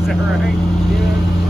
Is that right? Yeah.